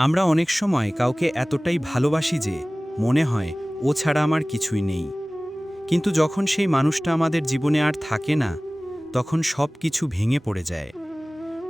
আমরা অনেক সময় কাউকে এতটাই ভালোবাসি যে মনে হয় ও ছাড়া আমার কিছুই নেই। কিন্তু যখন সেই মানুষটা আমাদের জীবনে আর থাকে না, তখন সব কিছু ভেঙে পড়ে যায়।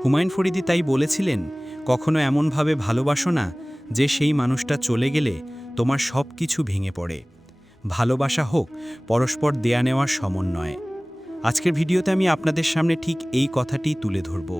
হুমায়ুন ফরিদি তাই বলেছিলেন, কখনো এমনভাবে ভালোবাসো না যে সেই মানুষটা চলে গেলে তোমার সব কিছু ভেঙে পড়ে। ভালোবাসা হোক, পরস্পর দেয়া নেওয়ার সমন্বয়। আজকের ভিডিওতে আমি আপনাদের সামনে ঠিক এই কথাটিই তুলে ধরব।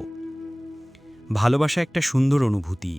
ভালোবাসা একটা সুন্দর অনুভূতি।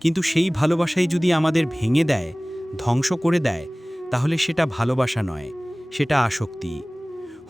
কিন্তু সেই ভালোবাসাই যদি আমাদের ভেঙে দেয়, ধ্বংস করে দেয়, তাহলে সেটা ভালোবাসা নয়, সেটা আসক্তি।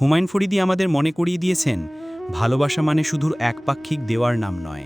হুমায়ুন ফরিদি আমাদের মনে করিয়ে দিয়েছেন, ভালোবাসা মানে শুধু একপাক্ষিক দেওয়ার নাম নয়।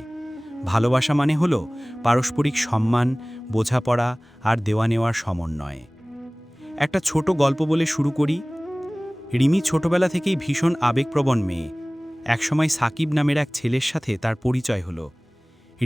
ভালোবাসা মানে হল পারস্পরিক সম্মান, বোঝাপড়া আর দেওয়া নেওয়ার সমন্বয়। একটা ছোট গল্প বলে শুরু করি। রিমি ছোটবেলা থেকেই ভীষণ আবেগপ্রবণ মেয়ে। একসময় সাকিব নামের এক ছেলের সাথে তার পরিচয় হলো।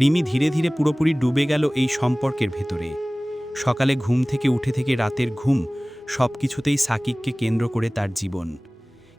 রিমি ধীরে ধীরে পুরোপুরি ডুবে গেল এই সম্পর্কের ভেতরে। সকালে ঘুম থেকে উঠে থেকে রাতের ঘুম সব কিছুতেই সাকিবকে কেন্দ্র করে তার জীবন।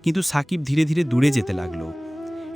কিন্তু সাকিব ধীরে ধীরে দূরে যেতে লাগল।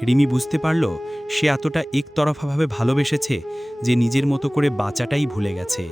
রিমি বুঝতে পারল, সে এতটা একতরফাভাবে ভালোবেসেছে যে নিজের মতো করে বাঁচাটাই ভুলে গেছে।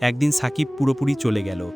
একদিন সাকিব পুরোপুরি চলে গেল।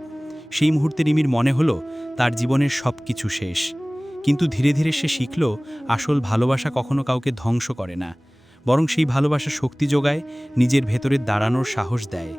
সেই মুহূর্তে রিমির মনে হলো, তার জীবনের সব কিছু শেষ। কিন্তু ধীরে ধীরে সে শিখল, আসল ভালোবাসা কখনো কাউকে ধ্বংস করে না। বরং সেই ভালোবাসা শক্তি যোগায়, নিজের ভেতরে দাঁড়ানোর সাহস দেয়।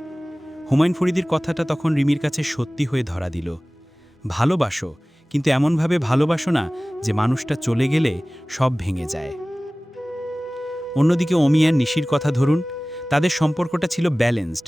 হুমায়ুন ফরিদির কথাটা তখন রিমির কাছে সত্যি হয়ে ধরা দিল। ভালোবাসো, কিন্তু এমনভাবে ভালোবাসো না যে মানুষটা চলে গেলে সব ভেঙে যায়। অন্যদিকে অমি আর নিশির কথা ধরুন, তাদের সম্পর্কটা ছিল ব্যালেন্সড।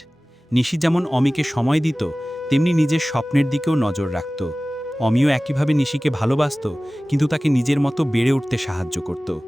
নিশি যেমন অমিকে সময় দিত, তেমনি নিজের স্বপ্নের দিকেও নজর রাখত। অমিও একইভাবে নিশিকে ভালোবাসত, কিন্তু তাকে নিজের মতো বেড়ে উঠতে সাহায্য করত।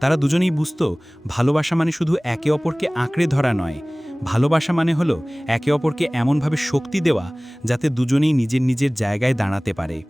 তারা দুজনেই বুঝত, ভালোবাসা মানে শুধু একে অপরকে আঁকড়ে ধরা নয়। ভালোবাসা মানে হলো একে অপরকে এমনভাবে শক্তি দেওয়া যাতে দুজনেই নিজের নিজের জায়গায় দাঁড়াতে পারে।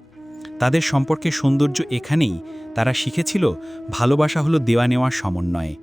তাদের সম্পর্কের সৌন্দর্য এখানেই তারা শিখেছিল, ভালোবাসা হলো দেওয়া নেওয়ার সমন্বয়।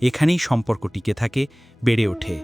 এখানেই সম্পর্ক টিকে থাকে, বেড়ে ওঠে।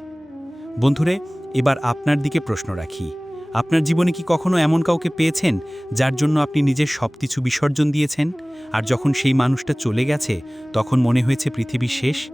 বন্ধুরে, এবার আপনার দিকে প্রশ্ন রাখি। আপনার জীবনে কি কখনো এমন কাউকে পেয়েছেন যার জন্য আপনি নিজের সব কিছু বিসর্জন দিয়েছেন? আর যখন সেই মানুষটা চলে গেছে, তখন মনে হয়েছে পৃথিবী শেষ?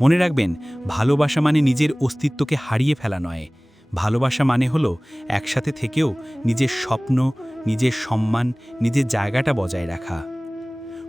মনে রাখবেন, ভালোবাসা মানে নিজের অস্তিত্বকে হারিয়ে ফেলা নয়। ভালোবাসা মানে হলো একসাথে থেকেও নিজের স্বপ্ন, নিজের সম্মান, নিজের জায়গাটা বজায় রাখা।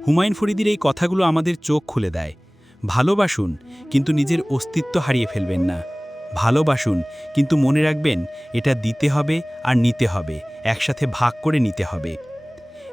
হুমায়ুন ফরিদির এই কথাগুলো আমাদের চোখ খুলে দেয়। ভালোবাসুন, কিন্তু নিজের অস্তিত্ব হারিয়ে ফেলবেন না। ভালোবাসুন, কিন্তু মনে রাখবেন, এটা দিতে হবে আর নিতে হবে, একসাথে ভাগ করে নিতে হবে।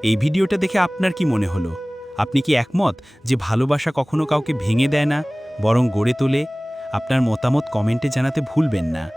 এই ভিডিওটা দেখে আপনার কি মনে হলো? আপনি কি একমত যে ভালোবাসা কখনো কাউকে ভেঙে দেয় না, বরং গড়ে তোলে? আপনার মতামত কমেন্টে জানাতে ভুলবেন না।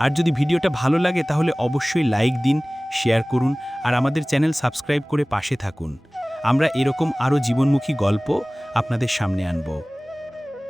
আর যদি ভিডিওটা ভালো লাগে, তাহলে অবশ্যই লাইক দিন, শেয়ার করুন, আর আমাদের চ্যানেল সাবস্ক্রাইব করে পাশে থাকুন। আমরা এরকম আরও জীবনমুখী গল্প আপনাদের সামনে আনব।